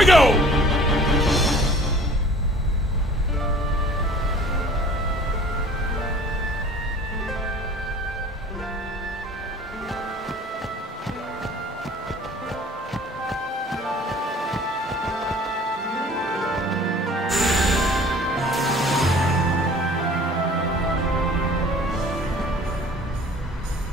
We go!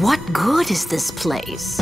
What good is this place?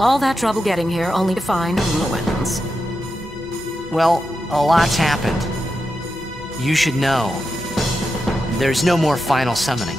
All that trouble getting here only to find ruins. Well, a lot's happened. You should know. There's no more final summoning.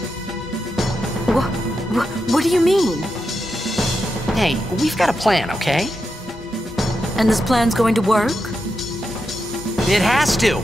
What, what, what do you mean? Hey, we've got a plan, okay? And this plan's going to work? It has to!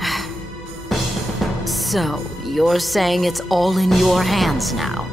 So, you're saying it's all in your hands now?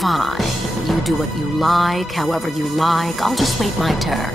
Fine. You do what you like, however you like. I'll just wait my turn.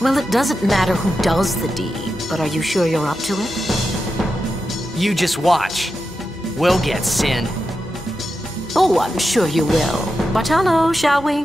Well, it doesn't matter who does the deed, but are you sure you're up to it? You just watch. We'll get Sin. Oh, I'm sure you will. But hello, shall we?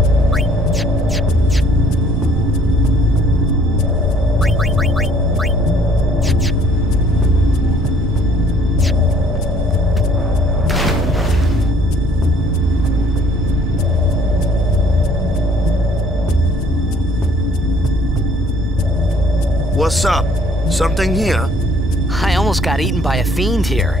Fiend here.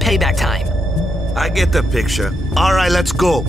Payback time. I get the picture. Alright, let's go.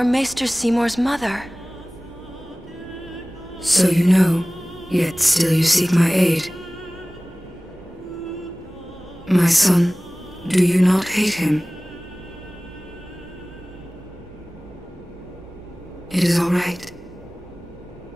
Are Maester Seymour's mother. So you know, yet still you seek my aid. My son, do you not hate him? It is all right.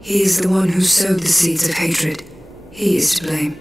He is the one who sowed the seeds of hatred. He is to blame.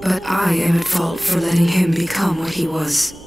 But I am at fault for letting him become what he was.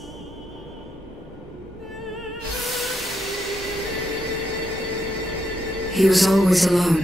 He was always alone,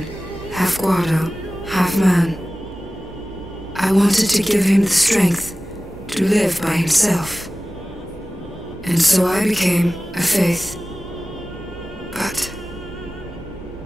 half Guado, half man. I wanted to give him the strength to live by himself. And so I became a fayth. But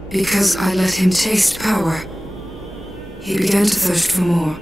because I let him taste power, he began to thirst for more.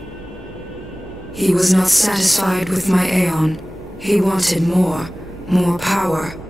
He was not satisfied with my Aeon. He wanted more, more power.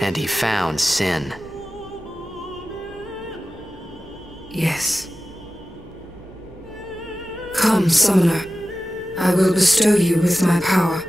And he found Sin. Yes. Come, summoner. I will bestow you with my power.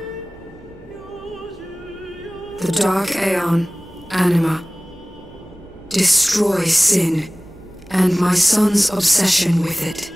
The Dark Aeon, Anima. Destroy Sin, and my son's obsession with it.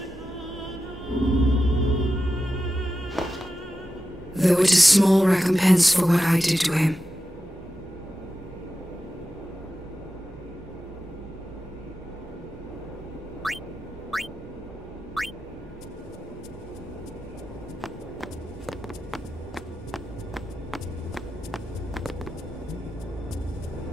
Though it is small recompense for what I did to him.